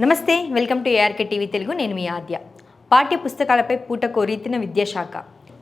నమస్తే welcome to ARK TV Telugu. నేను మీ ఆద్య. పాఠ్య పుస్తకాలపై పూటకో రీతిన విద్యాశాఖ.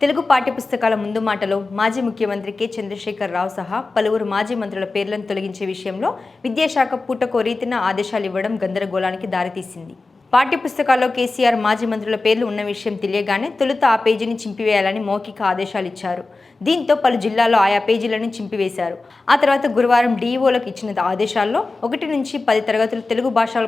తెలుగు పాఠ్య పుస్తకాల ముందు మాటలో మాజీ ముఖ్యమంత్రి కె. చంద్రశేఖర్ రావు సహా పలువురు మాజీ మంత్రుల పేర్లను తొలగించే విషయంలో విద్యాశాఖ పూటకో రీతిన ఆదేశాలు ఇవ్వడం గందరగోళానికి దారితీసింది. పాఠ్య పుస్తకాల్లో కేసీఆర్ మాజీ మంత్రుల పేర్లు ఉన్న విషయం తెలియగానే తొలుత ఆ పేజీని చింపివేయాలని మౌఖిక ఆదేశాలు ఇచ్చారు. దీంతో పలు జిల్లాల్లో ఆయా పేజీలను చింపివేశారు. ఆ తర్వాత గురువారం డీఈఓలకు ఇచ్చిన ఆదేశాల్లో ఒకటి నుంచి పది తరగతుల తెలుగు భాషల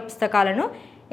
పుస్తకాలను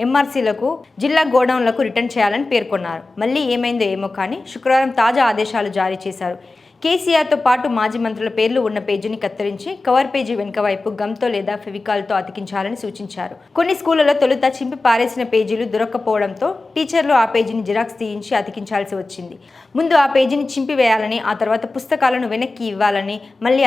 ఎంఆర్సీలకు జిల్లా గోడౌన్లకు రిటర్న్ చేయాలని పేర్కొన్నారు. మళ్ళీ ఏమైందో ఏమో కానీ శుక్రవారం తాజా ఆదేశాలు జారీ చేశారు. కేసీఆర్తో పాటు మాజీ మంత్రుల పేర్లు ఉన్న పేజీని కత్తిరించి కవర్ పేజీ వెనుక వైపు గమ్తో లేదా ఫెవికాల్తో అతికించాలని సూచించారు. కొన్ని స్కూళ్ళలో తొలుత చింపి పారేసిన పేజీలు దొరక్కపోవడంతో టీచర్లు ఆ పేజీని జిరాక్స్ తీయించి అతికించాల్సి వచ్చింది. ముందు ఆ పేజీని చింపివేయాలని ఆ తర్వాత పుస్తకాలను వెనక్కి ఇవ్వాలని మళ్ళీ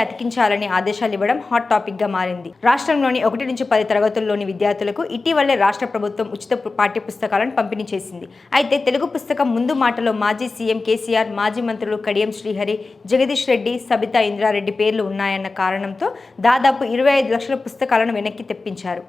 అతికించాలని ఆదేశాలు ఇవ్వడం హాట్ టాపిక్గా మారింది. రాష్ట్రంలోని ఒకటి నుంచి పది తరగతుల్లోని విద్యార్థులకు ఇటీవలే రాష్ట్ర ప్రభుత్వం ఉచిత పాఠ్య పుస్తకాలను పంపిణీ చేసింది. అయితే తెలుగు పుస్తకం ముందు మాటలో మాజీ సీఎం కేసీఆర్ మాజీ మంత్రులు కడియం శ్రీహరి జగదీష్ రెడ్డి సబితా ఇంద్రారెడ్డి పేర్లు ఉన్నాయన్న కారణంతో దాదాపు ఇరవై ఐదు లక్షల పుస్తకాలను వెనక్కి తెప్పించారు.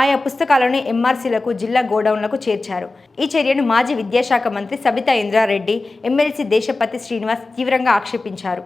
ఆయా పుస్తకాలను ఎంఆర్సీలకు జిల్లా గోడౌన్లకు చేర్చారు. ఈ చర్యను మాజీ విద్యాశాఖ మంత్రి సబితా ఇంద్రారెడ్డి ఎమ్మెల్సీ దేశపతి శ్రీనివాస్ తీవ్రంగా ఆక్షేపించారు.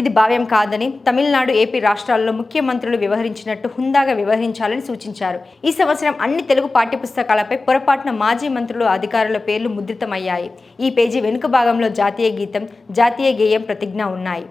ఇది భావ్యం కాదని తమిళనాడు ఏపీ రాష్ట్రాల్లో ముఖ్యమంత్రులు వ్యవహరించినట్టు హుందాగా వ్యవహరించాలని సూచించారు. ఈ సంవత్సరం అన్ని తెలుగు పాఠ్యపుస్తకాలపై పొరపాటున మాజీ మంత్రులు అధికారుల పేర్లు ముద్రితమయ్యాయి. ఈ పేజీ వెనుక భాగంలో జాతీయ గీతం జాతీయ గేయం ప్రతిజ్ఞ ఉన్నాయి.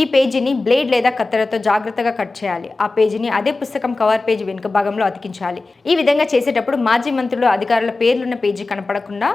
ఈ పేజీని బ్లేడ్ లేదా కత్తెరతో జాగ్రత్తగా కట్ చేయాలి. ఆ పేజీని అదే పుస్తకం కవర్ పేజీ వెనుక భాగంలో అతికించాలి. ఈ విధంగా చేసేటప్పుడు మాజీ మంత్రులు అధికారుల పేర్లున్న పేజీ కనపడకుండా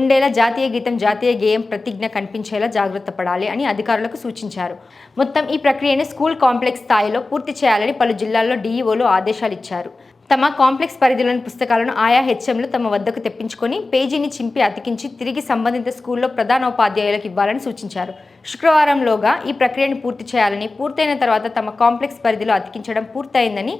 ఉండేలా జాతీయ గీతం జాతీయ గేయం ప్రతిజ్ఞ కనిపించేలా జాగ్రత్త పడాలి అని అధికారులకు సూచించారు. మొత్తం ఈ ప్రక్రియను స్కూల్ కాంప్లెక్స్ స్థాయిలో పూర్తి చేయాలని పలు జిల్లాల్లో డీఈఓలు ఆదేశాలు ఇచ్చారు. తమ కాంప్లెక్స్ పరిధిలోని పుస్తకాలను ఆయా హెచ్ఎంలు తమ వద్దకు తెప్పించుకొని పేజీని చింపి అతికించి తిరిగి సంబంధిత స్కూల్లో ప్రధానోపాధ్యాయులకు ఇవ్వాలని సూచించారు. శుక్రవారంలోగా ఈ ప్రక్రియను పూర్తి చేయాలని పూర్తయిన తర్వాత తమ కాంప్లెక్స్ పరిధిలో అతికించడం పూర్తయిందని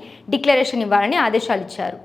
డిక్లరేషన్ ఇవ్వాలని ఆదేశాలు ఇచ్చారు